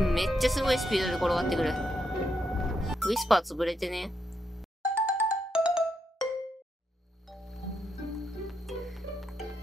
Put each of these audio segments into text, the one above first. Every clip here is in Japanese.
めっちゃすごいスピードで転がってくる。ウィスパー潰れてね。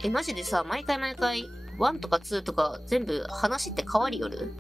え、マジでさ、毎回毎回、1とか2とか全部話って変わりよる？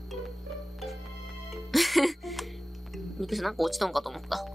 ミクスなんか落ちとんかと思った。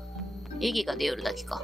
エギが出よるだけか。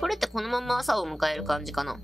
これってこのまま朝を迎える感じかな？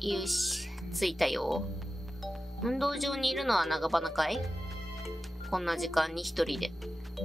よし、着いたよ。運動場にいるのは長花かいこんな時間に一人で。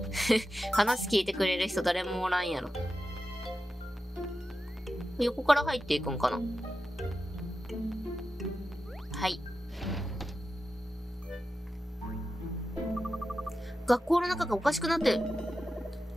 話聞いてくれる人誰もおらんやろ。横から入っていくんかな？はい。学校の中がおかしくなってる。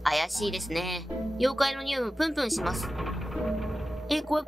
怪しいですね。妖怪の匂いもプンプンします。え、これ、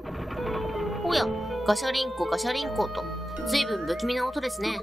おや、ガシャリンコ、ガシャリンコと、随分不気味な音ですね。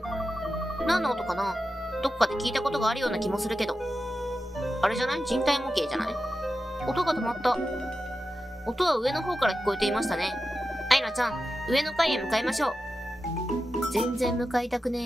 何の音かな？どっかで聞いたことがあるような気もするけど。あれじゃない？人体模型じゃない？音が止まった。音は上の方から聞こえていましたね。アイナちゃん、上の階へ向かいましょう。全然向かいたくね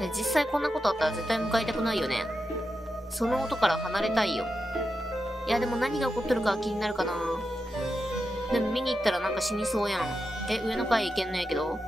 ー。実際こんなことあったら絶対向かいたくないよね。その音から離れたいよ。いや、でも何が起こっとるか気になるかなでも見に行ったらなんか死にそうやん。え、上の階行けんのやけど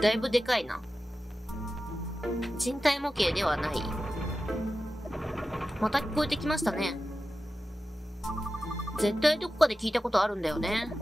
だいぶでかいな。人体模型ではない。また聞こえてきましたね。絶対どこかで聞いたことあるんだよね。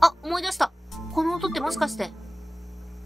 あ、思い出した。この音ってもしかして。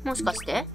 もしかして？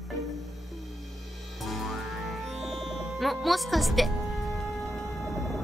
も、もしかして。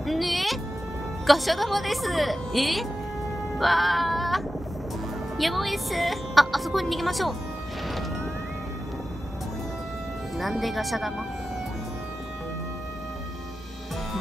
ねえガシャ玉です。え？わあ。やばいです。あ、あそこに逃げましょう。なんでガシャ玉？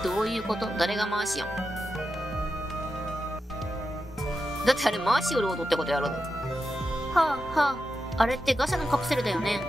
どういうこと？誰が回しよんだってあれ回しよる音ってことやろはあはあ、あれってガシャのカプセルだよね。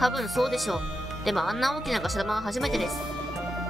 多分そうでしょう。でもあんな大きなガシャ玉は初めてです。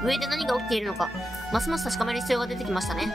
上で何が起きているのか、ますます確かめる必要が出てきましたね。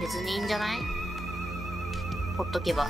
別にいいんじゃない？ほっとけば。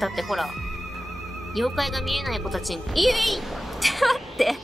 だってほら、妖怪が見えない子たちに、いいいって待って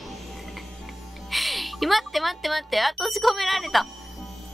待って待って待って、あ、閉じ込められた。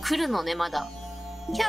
来るのね、まだ。キャー。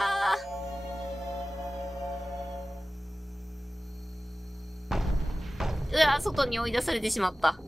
うわ、外に追い出されてしまった。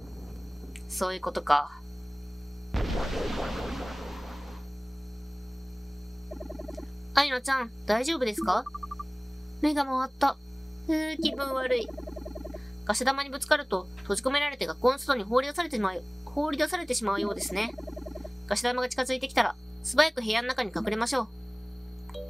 そういうことか。アイナちゃん、大丈夫ですか？目が回った。ふう、気分悪い。ガシ玉にぶつかると、閉じ込められて学校の外に放り出されてしまう、放り出されてしまうようですね。ガシ玉が近づいてきたら、素早く部屋の中に隠れましょう。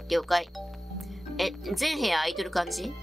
了解。え、全部屋空いてる感じ？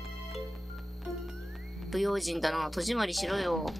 不用心だな。戸締まりしろよ。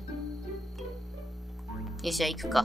よし、じゃ行くか。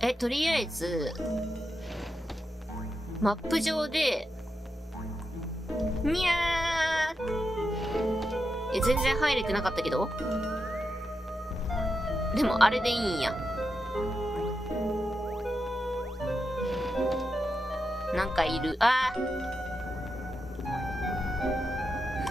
え、とりあえず、マップ上で、にゃーえ、全然入れてなかったけどでも、あれでいいんや。なんかいる。あー。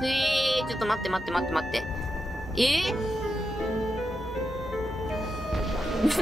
えー、ちょっと待って待って待って待って。えー、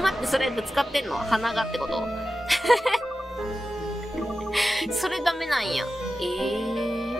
待って、それぶつかってんの？鼻がってこと？それダメなんや。えー。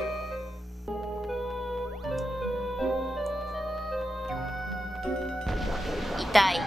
痛い。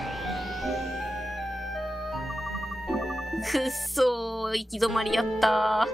くっそー、行き止まりやった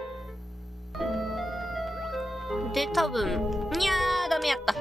で、多分、にゃー、ダメやった。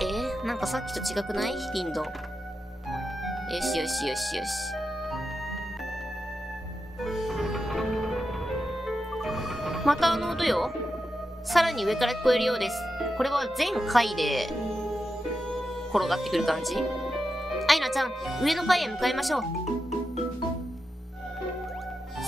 えー、なんかさっきと違くない？頻度。よしよしよしよし。またあの音よ。さらに上から聞こえるようです。これは全回で転がってくる感じアイナちゃん、上の階へ向かいましょう。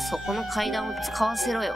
そこの階段を使わせろよ。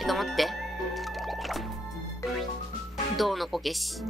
てか待って。銅のこけし。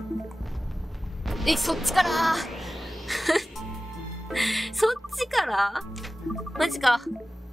え、そっちから そっちから？マジか。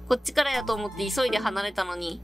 こっちからやと思って急いで離れたのに。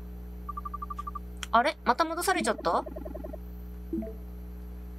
あれ？また戻されちゃった？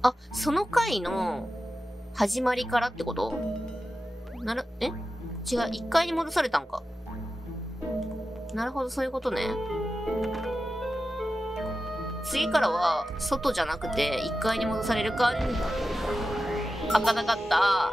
あ、その回の始まりからってこと？なる、え？違う、1階に戻されたんか。なるほど、そういうことね。次からは、外じゃなくて、1階に戻されるか、開かなかった。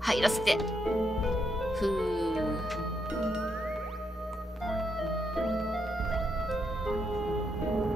入らせて。ふう。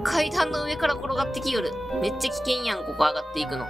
階段の上から転がってきよる。めっちゃ危険やん、ここ上がっていくの。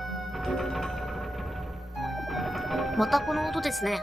またこの音ですね。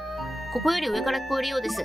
ここより上から聞こえるようです。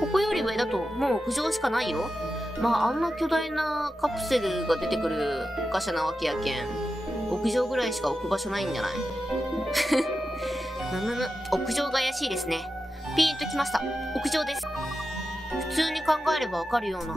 ここより上だともう屋上しかないよ。まあ、あんな巨大なカプセルが出てくるガシャなわけやけん。屋上ぐらいしか置く場所ないんじゃない？むむむ、屋上が怪しいですね。ピーンときました。屋上です。普通に考えればわかるような。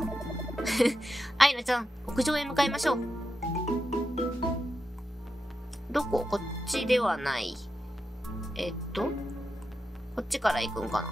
アイナちゃん、屋上へ向かいましょう。どここっちではない。えっと、こっちから行くん。かな。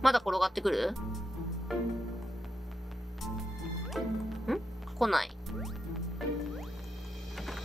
まだ転がってくるん。来ない。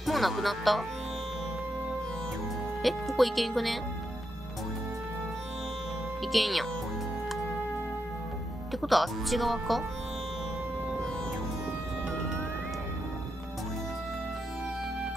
もうなくなったえここ行けんくね？行けんやん。ってことはあっち側か？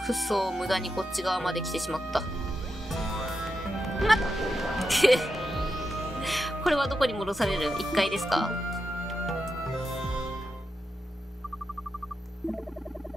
くそ無駄にこっち側まで来てしまった。まっ これはどこに戻される ?1 階ですか？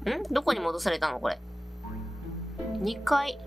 ん？どこに戻されたのこれ？2階。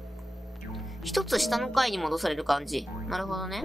一つ下の階に戻される感じ。なるほどね。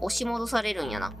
押し戻されるんやな。ん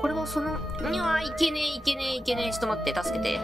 これはその、にゃーいけねえいけねえいけねえ。ちょっと待って、助けて。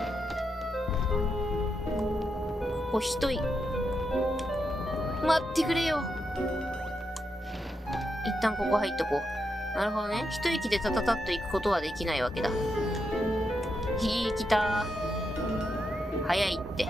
ここ一人。待ってくれよ。一旦ここ入っとこう。なるほどね。一息でタタタッと行くことはできないわけだ。ひー、来たー早いって。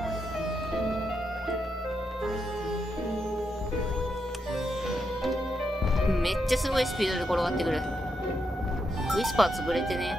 めっちゃすごいスピードで転がってくる。ウィスパー潰れてね。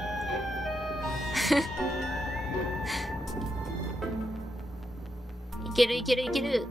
いけるいけるいける。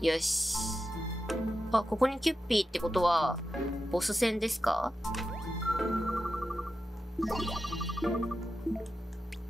よし。あ、ここにキュッピーってことは、ボス戦ですか？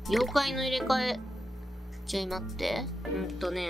妖怪の入れ替え。ちょい待って。うんとね。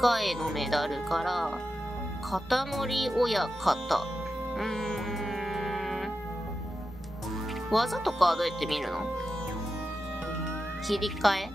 控えのメダルから、肩乗り親方。うーん。技とかはどうやって見るの？切り替え？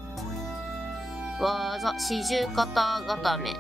技、四十肩固め。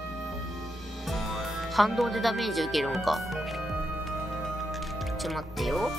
反動でダメージ受けるんか。ちょ、待ってよ。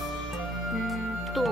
うーと。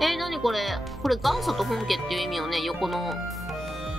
えー、なにこれ？これ元祖と本家っていう意味をね、横の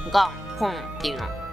元、本っていうの。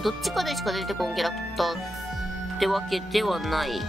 どっちかでしか出てこんキャラクターってわけではない。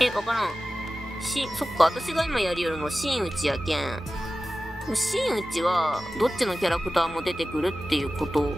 え、わからん。し、そっか、私が今やるよりも真打ちやけん。真打ちは、どっちのキャラクターも出てくるっていうこと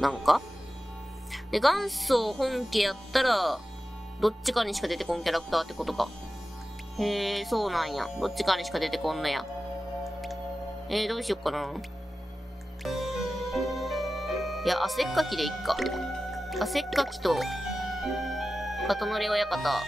なんか？で、元祖本家やったら、どっちかにしか出てこんキャラクターってことか。へえ、そうなんや。どっちかにしか出てこんのや。えー、どうしよっかな。いや、汗っかきでいっか。汗っかきと、肩乗り親方、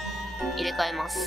入れ替えます。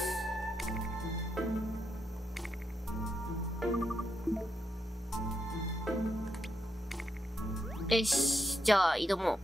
よし、じゃあ、挑も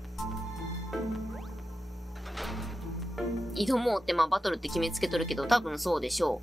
う。挑もうってまあバトルって決めつけとるけど、多分そうでしょ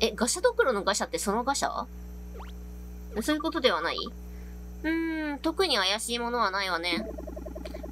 う。え、ガシャドクロのガシャってそのガシャ？そういうことではない？うーん、特に怪しいものはないわね。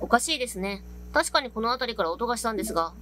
おかしいですね。確かにこの辺りから音がしたんですが。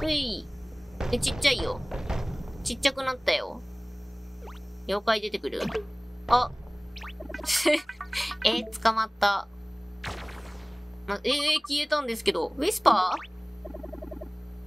うい。え、ちっちゃいよ。ちっちゃくなったよ。妖怪出てくるあ。え捕まった。ま、えー、消えたんですけど。ウィスパー？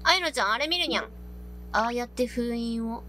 アイナちゃん、あれ見るにゃん。ああやって封印を。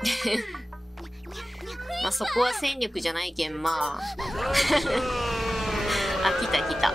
まあそこは戦力じゃないけん、まあ。あ、来た来た。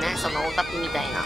何そのオタクみたいな。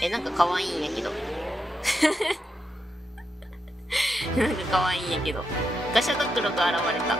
え、なんか可愛いんやけど。なんか可愛いんやけど。ガシャドクロが現れた。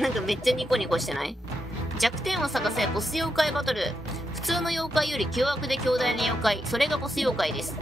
なんかめっちゃニコニコしてない？弱点を探せボス妖怪バトル。普通の妖怪より凶悪で強大な妖怪。それがボス妖怪です。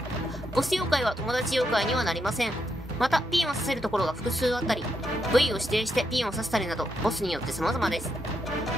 ボス妖怪は友達妖怪にはなりません。また、ピンを刺せるところが複数あったり、部位を指定してピンを刺したりなど、ボスによって様々です。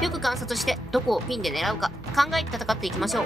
よく観察して、どこをピンで狙うか、考えて戦っていきましょう。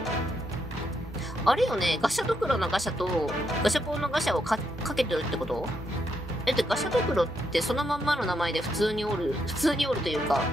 あれよね、ガシャドクロのガシャと、ガシャポンのガシャをかけてるってこと？え、ってガシャドクロってそのまんまの名前で普通におる、普通におるというか、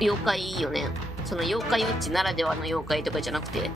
妖怪いいよね。その妖怪ウォッチならではの妖怪とかじゃなくて。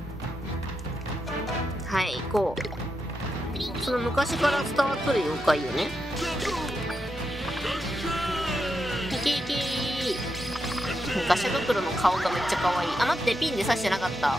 はい、行こう。その昔から伝わっとる妖怪よね。いけいけガシャドクロの顔がめっちゃ可愛い。あ、待って、ピンで刺してなかった。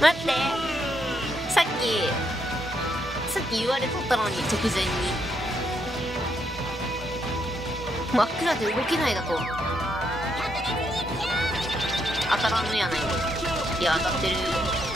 待ってさっきさっき言われとったのに直前に真っ暗で動けないだと当たらんのやないいや当たってる。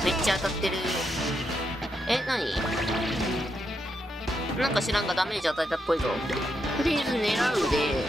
めっちゃ当たってる。え何？なんか知らんがダメージ与えたっぽいぞ。とりあえず狙うで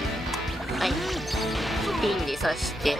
はい。ピンで刺して。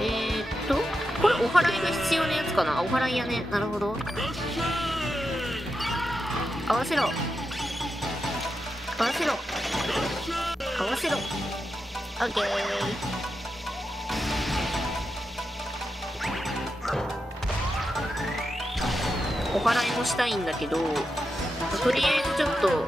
えー、っとこれお祓いが必要なやつかな？お祓いやね。なるほど。合わせろ。合わせろ。合わせろ。オッケー。お祓いもしたいんだけどとりあえずちょっと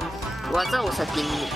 技を先に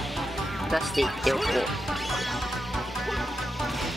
出していっておこう。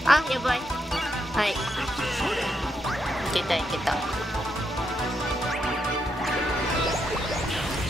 あやばい。はい。いけたいけた。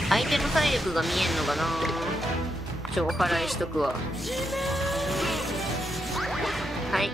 相手の体力が見えんのかな。ちょお払いしとくわ。はい。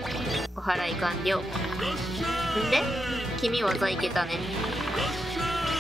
お払い完了。んで？君技いけたね。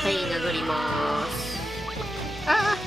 はいなぞります。ああ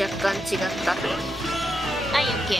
若干違った。はいオッケー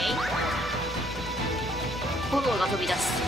炎が飛び出す。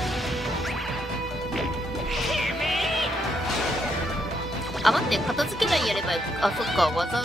あ、待って、片付け台やればあ、そっか、技、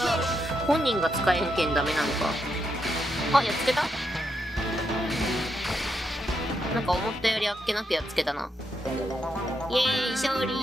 本人が使えんけんダメなのか。あ、やっつけた？なんか思ったよりあっけなくやっつけたな。イエーイ、勝利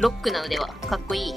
ロックな腕はかっこいい。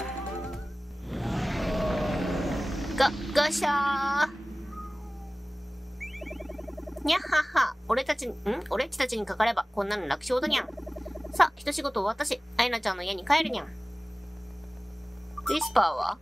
が、ガシャーにゃっはっは。俺たち、ん？俺っちたちにかかれば、こんなの楽勝だにゃん。さあ、一仕事終わったし、アイナちゃんの家に帰るにゃん。ウィスパーは？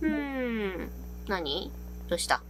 うーん。何？どうした？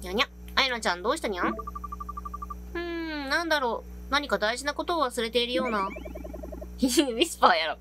にゃにゃ。アイナちゃんどうしたにゃん？うーん、なんだろう。何か大事なことを忘れているような。ウィスパーやろ。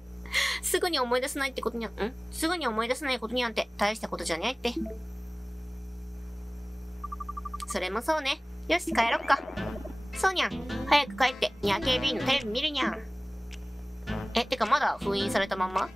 すぐに思い出せないってことにゃ、ん？すぐに思い出せないことにゃんて、大したことじゃねえって。それもそうね。よし、帰ろっか。そうにゃん。早く帰って、ニャ KB のテレビ見るにゃん。え、てかまだ封印されたまんま？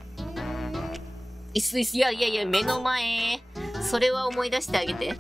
いすいす、いやいやいや、目の前。それは思い出してあげて。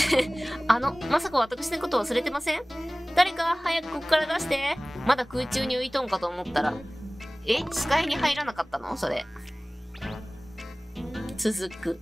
あの、まさか私のこと忘れてません？誰か早くここから出して。まだ空中に浮いとんかと思ったら、え？視界に入らなかったの？それ。続く。